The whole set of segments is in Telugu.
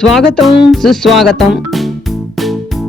స్వాగతం సుస్వాగతం.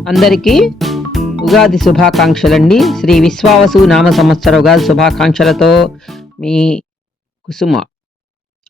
అందరికీ ఉగాది శుభాకాంక్షలండి. శ్రీ విశ్వావసు నామ సంవత్సర ఉగాది శుభాకాంక్షలతో మీ కుసుమ.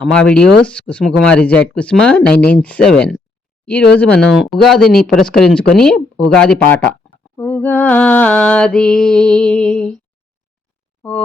అమ్మా videos Kusuma Kumari J at Kusuma nine nine seven ఈరోజు మనం ఉగాదిని పురస్కరించుకొని ఉగాది పాట. ఉగాది ఓ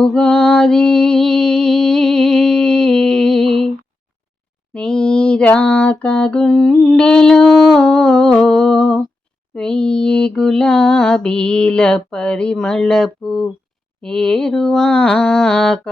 ఉగాది. నీరాక గుండెలో వెయ్యి గులాబీల పరిమళపు ఏరువాక.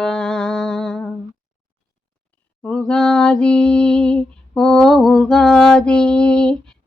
ఉగాది ఓ ఉగాది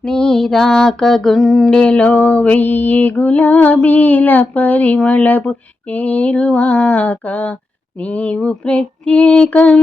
నీరాక గుండెలో వెయ్యి గులాబీల పరిమళపు ఏరువాక. నీవు ప్రత్యేకం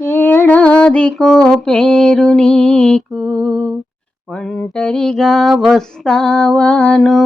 ఏడాదికో పేరు నీకు. ఒంటరిగా వస్తావాను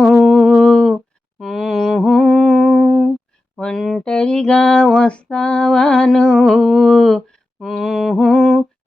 ఒంటరిగా వస్తావాను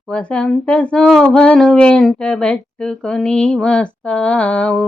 వసంత శోభను వెంటబెట్టుకొని వస్తావు.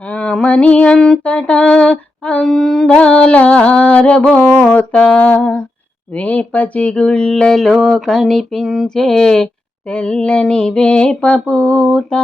ఆమని అంతటా అందాల ఆరబోతా వేప చిగుళ్ళలో కనిపించే తెల్లని వేప పూత.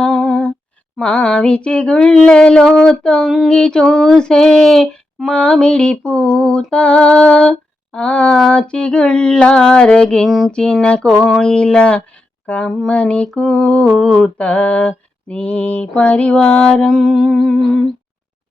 మావి చిగుళ్ళలో తొంగి చూసే మామిడి పూత. ఆ చిగుళ్ళారగించిన కోయిల కమ్మని కూత నీ పరివారం.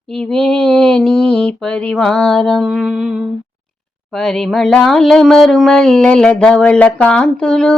ఇవే నీ పరివారం. పరిమళాల మరుమల్లెల ధవళ కాంతులు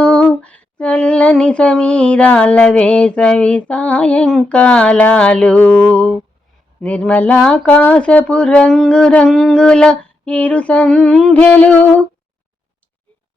చల్లని సమీరాల వేసవి సాయంకాలాలు. నిర్మలాకాశపు రంగు రంగుల ఇరు సంధ్యలు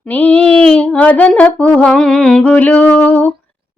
నీ అదనపు హంగులు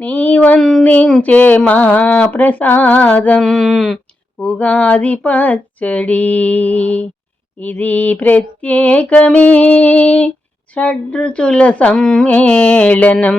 నీ వందించే మా ప్రసాదం ఉగాది పచ్చడి. ఇది ప్రత్యేకమే. షడ్రుచుల సమ్మేళనం.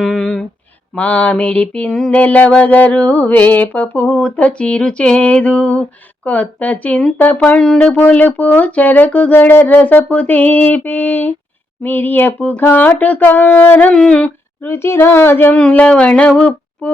మామిడి పిందెల వగరు వేప పూత చిరుచేదు. కొత్త చింతపండు పులుపు చెరకు గడ రసపు తీపి. మిరియపు ఘాటు కారం రుచిరాజం లవణ ఉప్పు.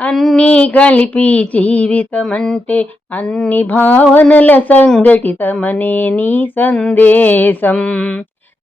అన్నీ కలిపి జీవితమంటే అన్ని భావనల సంఘటితమనే నీ సందేశం.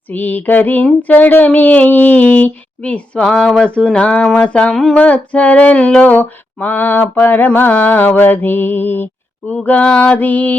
స్వీకరించడమే ఈ విశ్వావసునామ సంవత్సరంలో మా పరమావధి. ఉగాది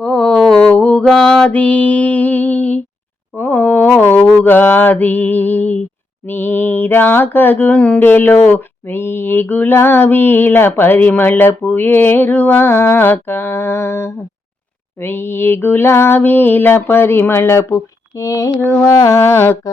ఓ ఉగాది ఓ ఉగాది. నీరాక గుండెలో వెయ్యి గులాబీల పరిమళపు ఏరువాక. వెయ్యి గులాబీల పరిమళపు ఏరువాక.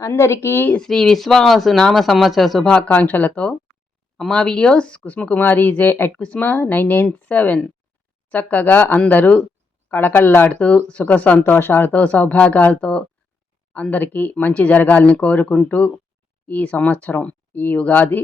అందరికీ శ్రీ విశ్వాసు నామ సంవత్సర శుభాకాంక్షలతో అమ్మా videos Kusumakumari J at Kusuma nine nine seven. చక్కగా అందరూ కళకళలాడుతూ సుఖ సంతోషాలతో సౌభాగ్యాలతో అందరికీ మంచి జరగాలని కోరుకుంటూ ఈ సంవత్సరం ఈ ఉగాది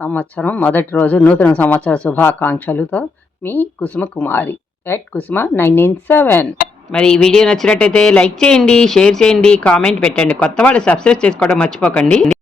సంవత్సరం మొదటి రోజు నూతన సంవత్సర శుభాకాంక్షలతో మీ Kusuma Kumari at Kusuma nine nine seven. మరి ఈ వీడియో నచ్చినట్టయితే లైక్ చేయండి షేర్ చేయండి కామెంట్ పెట్టండి. కొత్త వాళ్ళు సబ్స్క్రైబ్ చేసుకోవడం మర్చిపోకండి.